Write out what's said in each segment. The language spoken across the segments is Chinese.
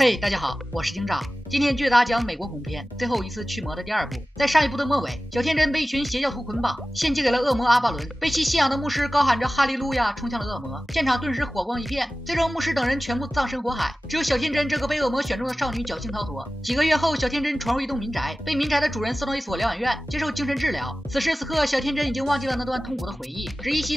嘿，大家好，我是警长。今天继续大家讲美国恐怖片《最后一次驱魔》的第二部。在上一部的末尾，小天真被一群邪教徒捆绑，献祭给了恶魔阿巴伦。被其信仰的牧师高喊着“哈利路亚”冲向了恶魔，现场顿时火光一片。最终，牧师等人全部葬身火海，只有小天真这个被恶魔选中的少女侥幸逃脱。几个月后，小天真闯入一栋民宅，被民宅的主人送到一所疗养院接受精神治疗。此时此刻，小天真已经忘记了那段痛苦的回忆，只依稀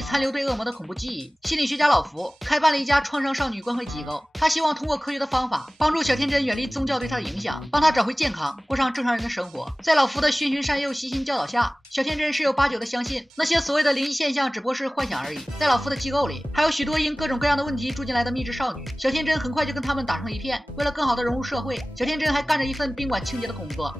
残留对恶魔的恐怖记忆。心理学家老福开办了一家创伤少女关怀机构，他希望通过科学的方法帮助小天真远离宗教对她的影响，帮他找回。健康，过上正常人的生活。在老夫的循循善诱、悉心教导下，小天真十有八九的相信那些所谓的灵异现象只不过是幻想而已。在老夫的机构里，还有许多因各种各样的问题住进来的秘制少女。小天真很快就跟他们打成了一片。为了更好的融入社会，小天真还干着一份宾馆清洁的工作。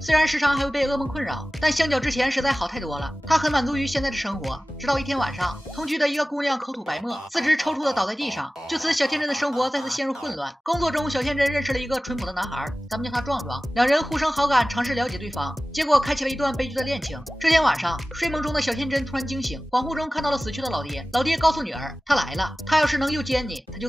虽然时常还会被噩梦困扰，但相较之前实在好太多了。他很满足于现在的生活。直到一天晚上，同居的一个姑娘口吐白沫，四肢抽搐的倒在地上。就此，小天真的生活再次陷入混乱。工作中，小天真认识了一个淳朴的男孩，咱们叫他壮壮。两人互生好感，尝试了解对方，结果开启了一段悲剧的恋情。这天晚上，睡梦中的小天真突然惊醒，恍惚中看到了死去的老爹。老爹告诉女儿，他来了，他要是能又见你，他就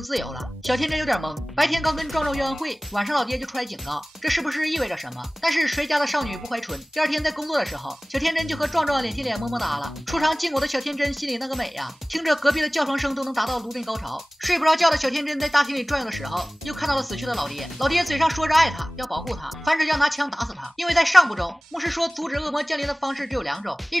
自由了。小天真有点懵，白天刚跟壮壮约完会，晚上老爹就出来警告，这是不是意味着什么？但是谁家的少女不怀春？第二天在工作的时候，小天真就和壮壮脸贴脸么么哒了。初尝禁果的小天真心里那个美呀，听着隔壁的叫床声都能达到颅内高潮。睡不着觉的小天真在大厅里转悠的时候，又看到了死去的老爹。老爹嘴上说着爱他，要保护护他，反手要拿枪打死他。因为在上部中，牧师说阻止恶魔降临的方式只有两种，一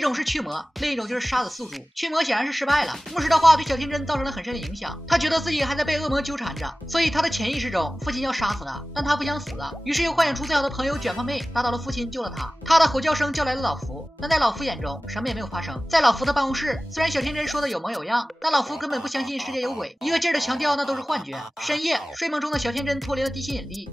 种是驱魔，另一种就是杀死宿主。驱魔显然是失败了。牧师的话对小天真造成了很深的影响，他觉得自己还在被恶魔纠缠着，所以他的潜意识中，父亲要杀死他，但他不想死啊，于是又幻想出最好的朋友卷发妹打倒了父亲，救了他。他的吼叫声叫来了老福，但在老福眼中，什么也没有发生。在老福的办公室，虽然小天真说的有模有样，但老福根本不相信世界有鬼，一个劲儿的强调那都是幻觉。深夜，睡梦中的小天真脱离了地心引力，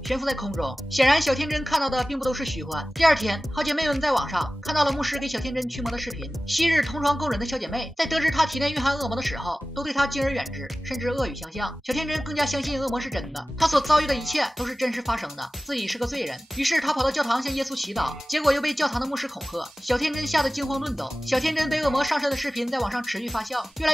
悬浮在空中。显然，小天真看到的并不都是虚幻。第二天，好姐妹们在网上看到了牧师给小天真驱魔的视频。昔日同床共枕的小姐妹，在得知她体内蕴含恶魔的时候，都对她敬而远之，甚至恶语相向。小天真更加相信恶魔是真的，她所遭遇的一切都是真实发生的，自己是个罪人。于是她跑到教堂向耶稣祈祷，结果又被教堂的牧师恐吓。小天真吓得惊慌乱走。小天真被恶魔上身的视频在网上持续发酵，越来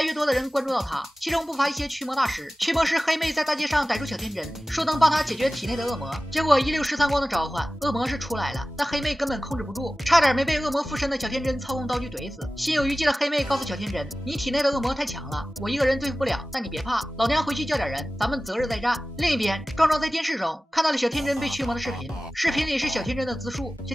越多的人关注到她，其中不乏一些驱魔大师。驱魔师黑妹在大街上逮住小天真，说能帮她解决体内的恶魔。结果一溜十三光的召唤，恶魔是出来了，但黑妹根本控制不住。差点没被恶魔附身的小天真操控刀具怼死。心有余悸的黑妹告诉小天真：“你体内的恶魔太强了，我一个人对付不了。但你别怕，老娘回去叫点人，咱们择日再战。”另一边，壮壮在电视中看到了小天真被驱魔的视频。视频里是小天真的自述。小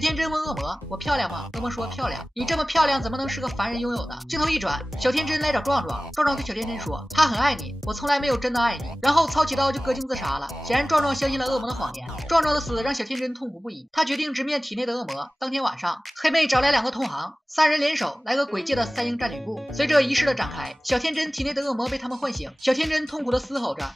天真问恶魔：“我漂亮吗？”恶魔说：“漂亮。”你这么漂亮，怎么能是个凡人拥有的？镜头一转，小天真来找壮壮。壮壮对小天真说：“他很爱你，我从来没有真的爱你。”然后操起刀就割颈自杀了。显然，壮壮相信了恶魔的谎言。壮壮的死让小天真痛苦不已，他决定直面体内的恶魔。当天晚上，黑。妹找来两个同行，三人联手来个鬼界的三英战吕布。随着仪式的展开，小天真体内的恶魔被他们唤醒，小天真痛苦的嘶吼着，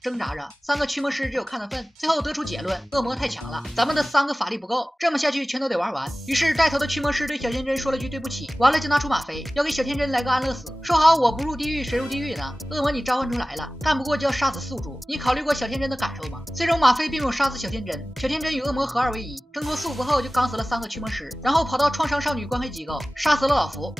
挣扎着。三个驱魔师只有看的份，最后得出结论：恶魔太强了，咱们的三个法力不够，这么下去全都得玩完。于是带头的驱魔师对小天真说了句对不起，完了就拿出吗啡，要给小天真来个安乐死。说好我不入地狱谁入地狱呢？恶魔你召唤出来了，干不过就要杀死宿主，你考虑过小天真的感受吗？最终吗啡并没有杀死小天真，小天真与恶魔合二为一，挣脱束缚后就刚死了三个驱魔师，然后跑到创伤。少女关黑机构杀死了老福，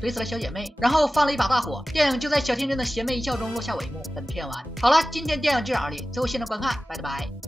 怼死了小姐妹，然后放了一把大火。电影就在小天真的邪魅一笑中落下帷幕。本片完，好了，今天电影就到这里，最后现场观看，拜了拜。